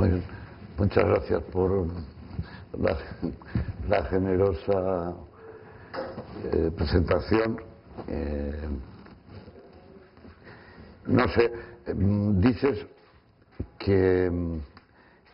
Muy bien. Muchas gracias por la, generosa eh, presentación. Eh, no sé, dices que,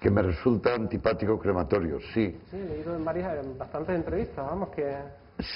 que me resulta antipático crematorio, sí. Sí, he leído en varias, en bastantes entrevistas, vamos, que...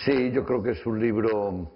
Sí, yo creo que es un libro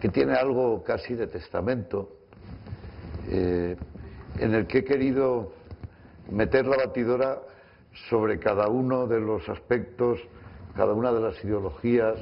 que tiene algo casi de testamento, eh, en el que he querido meter la batidora sobre cada uno de los aspectos, cada una de las ideologías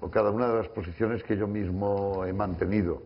o cada una de las posiciones que yo mismo he mantenido.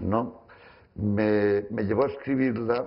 ¿no? Me, llevó a escribirla,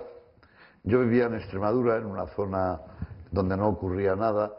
yo vivía en Extremadura, en una zona donde no ocurría nada,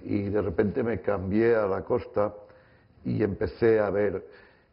y de repente me cambié a la costa y empecé a ver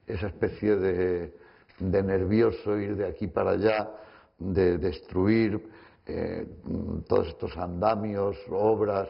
esa especie de, de nervioso ir de aquí para allá, de destruir, eh, todos estos andamios, obras,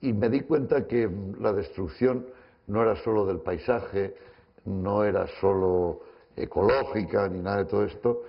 y me di cuenta que la destrucción no era solo del paisaje, no era solo ecológica ni nada de todo esto,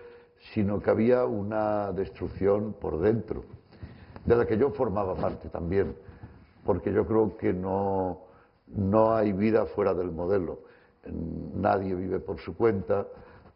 sino que había una destrucción por dentro, de la que yo formaba parte también, porque yo creo que no, no hay vida fuera del modelo, nadie vive por su cuenta,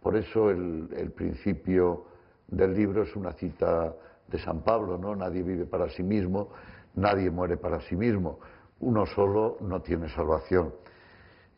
por eso el, el principio del libro es una cita de San Pablo, ¿no? Nadie vive para sí mismo, nadie muere para sí mismo, uno solo no tiene salvación.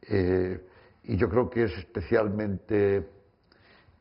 Eh, y yo creo que es especialmente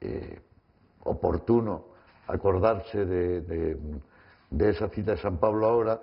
eh, oportuno acordarse de, esa cita de San Pablo ahora,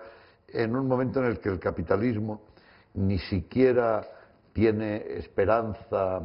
en un momento en el que el capitalismo ni siquiera tiene esperanza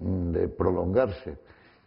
mm, de prolongarse.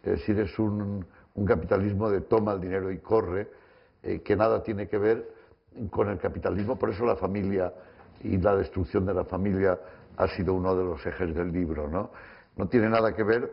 Es decir, es un, un capitalismo de toma el dinero y corre, eh, que nada tiene que ver con el capitalismo. Por eso la familia y la destrucción de la familia ha sido uno de los ejes del libro. ¿no? no tiene nada que ver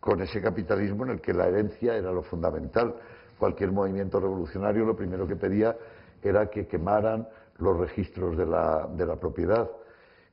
con ese capitalismo en el que la herencia era lo fundamental. Cualquier movimiento revolucionario lo primero que pedía era que quemaran los registros de la, de la propiedad.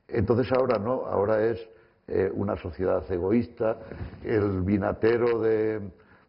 Entonces ahora no, ahora es eh, una sociedad egoísta, el vinatero de,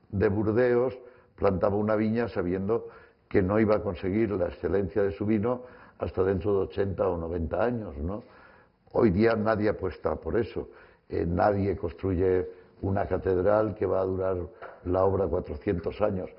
de Burdeos plantaba una viña sabiendo que no iba a conseguir la excelencia de su vino hasta dentro de 80 o 90 años. ¿no? Hoy día nadie apuesta por eso. Eh, nadie construye una catedral que va a durar la obra 400 años.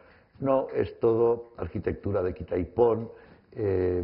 No, es todo arquitectura de Quitaipón, eh,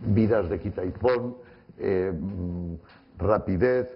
vidas de Quitaipón, eh, rapidez.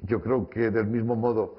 Yo creo que del mismo modo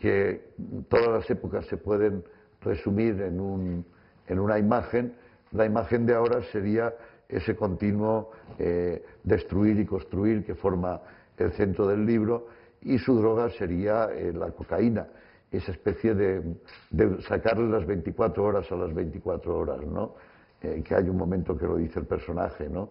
que todas las épocas se pueden resumir en, un, en una imagen, la imagen de ahora sería ese continuo eh, destruir y construir que forma el centro del libro y su droga sería eh, la cocaína, esa especie de, de, sacarle las 24 horas a las 24 horas, ¿no? Eh, que hay un momento que lo dice el personaje, ¿no?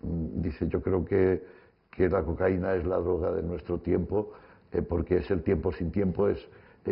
Mm, dice, yo creo que, que la cocaína es la droga de nuestro tiempo eh, porque es el tiempo sin tiempo, es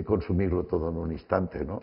consumirlo todo en un instante, ¿no?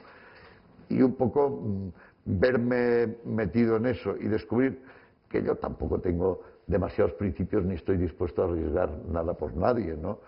Y un poco mm, verme metido en eso y descubrir que yo tampoco tengo demasiados principios ni estoy dispuesto a arriesgar nada por nadie, ¿no?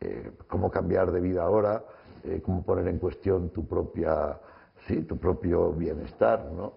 Eh, cómo cambiar de vida ahora, eh, cómo poner en cuestión tu propia, sí, tu propio bienestar, ¿no?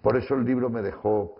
por eso el libro me dejó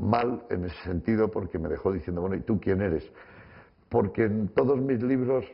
mal en ese sentido, porque me dejó diciendo, bueno, ¿y tú quién eres? Porque en todos mis libros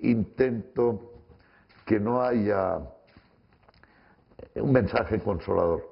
intento que no haya un mensaje consolador.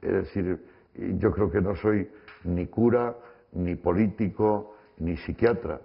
Es decir, yo creo que no soy ni cura, ni político, ni psiquiatra.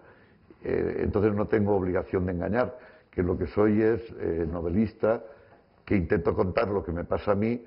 Eh, entonces no tengo obligación de engañar, que lo que soy es eh, novelista, que intento contar lo que me pasa a mí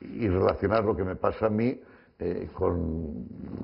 y relacionar lo que me pasa a mí eh,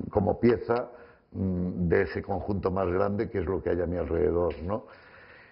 como pieza de ese conjunto más grande que es lo que hay a mi alrededor, ¿no?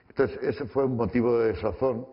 Entonces, ese fue un motivo de desazón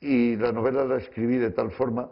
y la novela la escribí de tal forma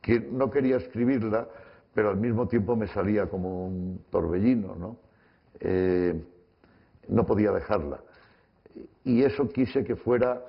que no quería escribirla, pero al mismo tiempo me salía como un torbellino, ¿no? Eh, no podía dejarla. Y eso quise que fuera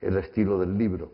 el estilo del libro.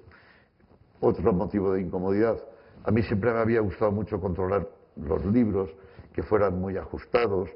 Otro motivo de incomodidad. A mí siempre me había gustado mucho controlar los libros, que fueran muy ajustados,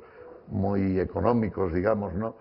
muy económicos, digamos, ¿no?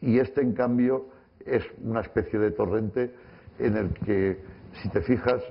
Y este, en cambio, es una especie de torrente en el que, si te fijas,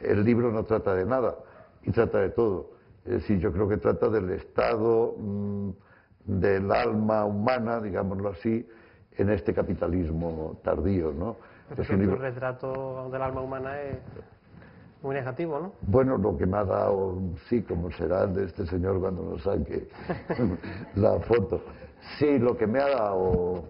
el libro no trata de nada. y trata de todo. Es decir, yo creo que trata del estado mm, del alma humana, digámoslo así, en este capitalismo tardío, ¿no? Es un retrato del alma humana es muy negativo, ¿no? Bueno, lo que me ha dado, sí, como será de este señor cuando nos saque la foto. Sí, lo que me ha dado,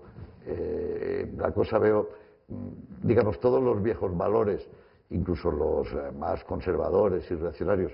eh, la cosa veo, mm, digamos, todos los viejos valores, incluso los eh, más conservadores y reaccionarios,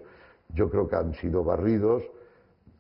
yo creo que han sido barridos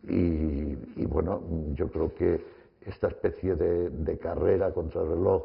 y, bueno, yo creo que esta especie de, carrera contra el reloj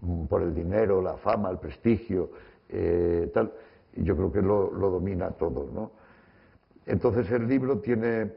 mm, por el dinero, la fama, el prestigio, eh, tal, yo creo que lo, domina todo, ¿no? Entonces el libro tiene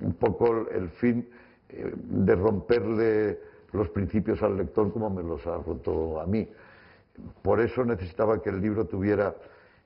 un poco el fin eh, de romperle los principios al lector como me los ha roto a mí. Por eso necesitaba que el libro tuviera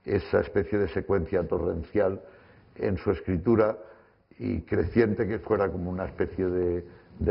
esa especie de secuencia torrencial en su escritura y creciente que fuera como una especie de,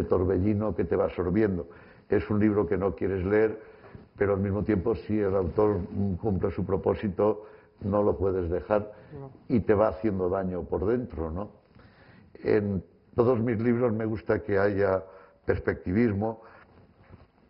torbellino que te va absorbiendo. Es un libro que no quieres leer, pero al mismo tiempo si el autor cumple su propósito, no lo puedes dejar y te va haciendo daño por dentro, ¿no? En todos mis libros me gusta que haya perspectivismo.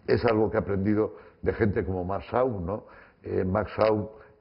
Es algo que he aprendido de gente como Max Sau, ¿no? Eh, Max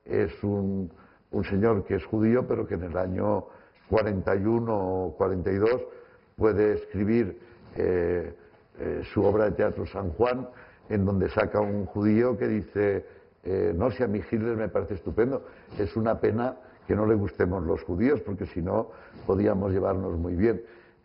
es un, un señor que es judío, pero que en el año 41 o 42 puede escribir eh, eh, su obra de teatro San Juan, en donde saca un judío que dice, eh, no, si a mí Hitler me parece estupendo, es una pena que no le gustemos los judíos, porque si no podíamos llevarnos muy bien.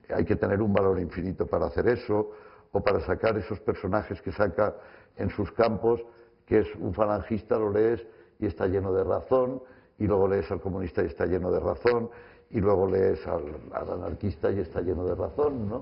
Hay que tener un valor infinito para hacer eso, o para sacar esos personajes que saca en sus campos, que es un falangista, lo lees y está lleno de razón, y luego lees al comunista y está lleno de razón, y luego lees al, anarquista y está lleno de razón, ¿no?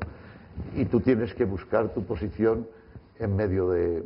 Y tú tienes que buscar tu posición en medio de,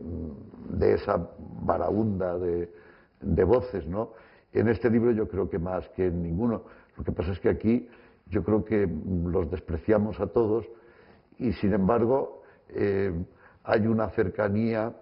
esa varaunda de, voces, ¿no? En este libro yo creo que más que en ninguno. Lo que pasa es que aquí yo creo que los despreciamos a todos y sin embargo eh, hay una cercanía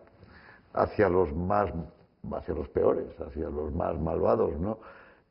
hacia los más, hacia los peores, hacia los más malvados, ¿no?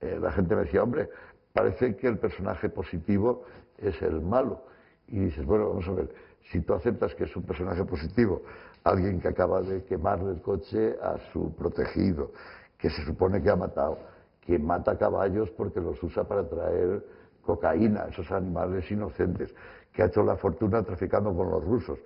Eh, la gente me decía, hombre, parece que el personaje positivo es el malo. Y dices, bueno, vamos a ver, si tú aceptas que es un personaje positivo, alguien que acaba de quemarle el coche a su protegido, que se supone que ha matado, que mata caballos porque los usa para traer cocaína, esos animales inocentes, que ha hecho la fortuna traficando con los rusos.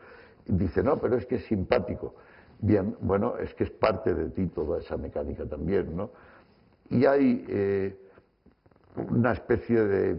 Y dice, no, pero es que es simpático. Bien, bueno, es que es parte de ti toda esa mecánica también, ¿no? Y hay eh, una especie de...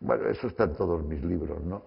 Bueno, eso está en todos mis libros, ¿no?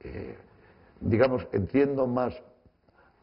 Eh, digamos, entiendo más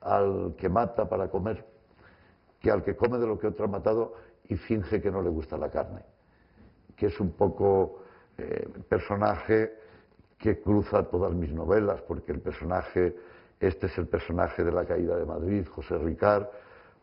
al que mata para comer que al que come de lo que otro ha matado y finge que no le gusta la carne, que es un poco eh, personaje que cruza todas mis novelas, porque el personaje, este es el personaje de la caída de Madrid, José Ricard,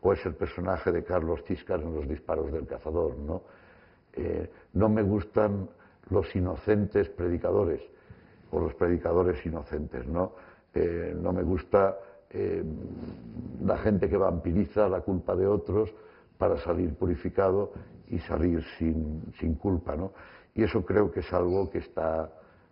o es el personaje de Carlos Tiscar en los disparos del cazador, ¿no? Eh, no me gustan los inocentes predicadores o los predicadores inocentes, ¿no? Eh, no me gusta eh, la gente que vampiriza la culpa de otros para salir purificado y salir sin, sin culpa, ¿no? Y eso creo que es algo que está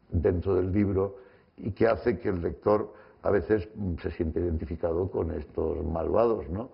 dentro del libro y que hace que el lector a veces se siente identificado con estos malvados, ¿no?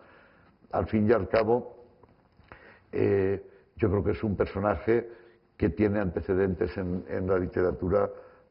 Al fin y al cabo, yo creo que es un personaje que tiene antecedentes en, la literatura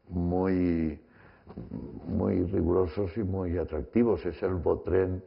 muy, muy rigurosos y muy atractivos. Es el Botrén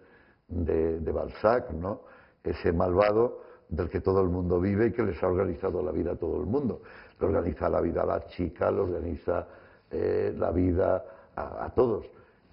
de, de, Balzac, ¿no? ese malvado del que todo el mundo vive y que les ha organizado la vida a todo el mundo. Le organiza la vida a la chica, le organiza eh, la vida a, todos.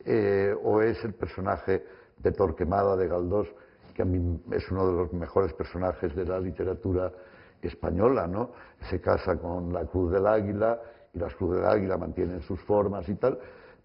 Eh, o es el personaje de Torquemada, de Galdós, que a mí es uno de los mejores personajes de la literatura española, ¿no? Se casa con la Cruz del Águila y las Cruz del Águila mantienen sus formas y tal,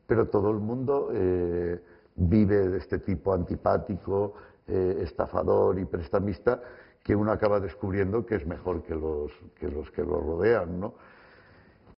pero todo el mundo eh, vive de este tipo antipático, eh, estafador y prestamista que uno acaba descubriendo que es mejor que los que los que lo rodean, ¿no?